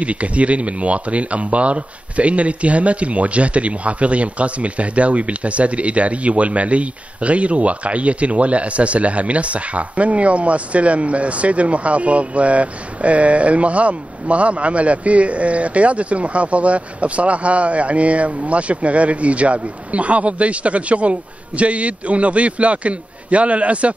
لكثير من مواطني الأنبار فإن الاتهامات الموجهة لمحافظهم قاسم الفهداوي بالفساد الإداري والمالي غير واقعية ولا أساس لها من الصحة. من يوم ما استلم السيد المحافظ آه، آه، المهام مهام عمله في آه، قيادة المحافظة بصراحة يعني ما شفنا غير الإيجابي. المحافظ ده يشتغل شغل جيد ونظيف لكن يا للأسف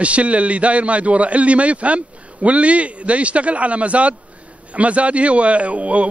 الشلة اللي داير ما يدوره اللي ما يفهم واللي ده يشتغل على مزاد مزاده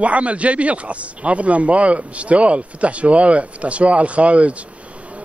وعمل جيبه الخاص. حافظ الانبار اشتغل فتح شوارع فتح شوارع على الخارج.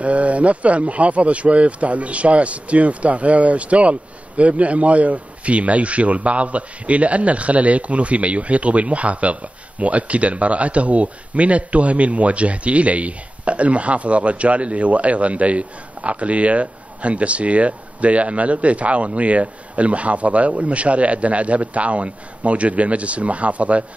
آه نفه المحافظة شوي فتح الشارع 60 فتح غيره اشتغل يبني عماير. فيما يشير البعض إلى أن الخلل يكمن فيما يحيط بالمحافظ مؤكدا براءته من التهم الموجهة إليه. المحافظ الرجال اللي هو أيضا دي عقلية هندسية بده يعمل بده يتعاون ويا المحافظة والمشاريع عندنا عندها بالتعاون موجود بين مجلس المحافظة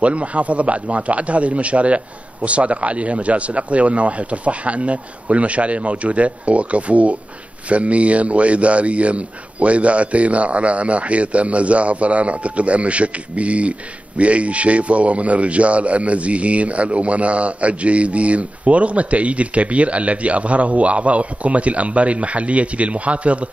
والمحافظة بعد ما تعد هذه المشاريع والصادق عليها مجالس الأقضية والنواحي وترفعها عنا والمشاريع موجودة. هو كفؤ فنيا واداريا وإذا أتينا على ناحية النزاهة فلا نعتقد أن نشكك به بأي شيء فهو من الرجال النزيهين الأمناء الجيدين. ورغم التأييد الكبير الذي أظهره أعضاء حكومة الأنبار المحلية للمحافظ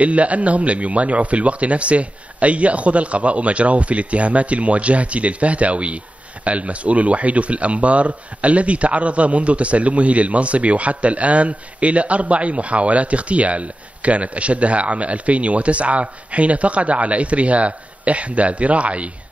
إلا أنهم لم يمانعوا في الوقت نفسه أن يأخذ القضاء مجراه في الاتهامات الموجهة للفهداوي. المسؤول الوحيد في الأنبار الذي تعرض منذ تسلمه للمنصب وحتى الآن إلى أربع محاولات اغتيال. كانت أشدها عام 2009 حين فقد على إثرها إحدى ذراعيه.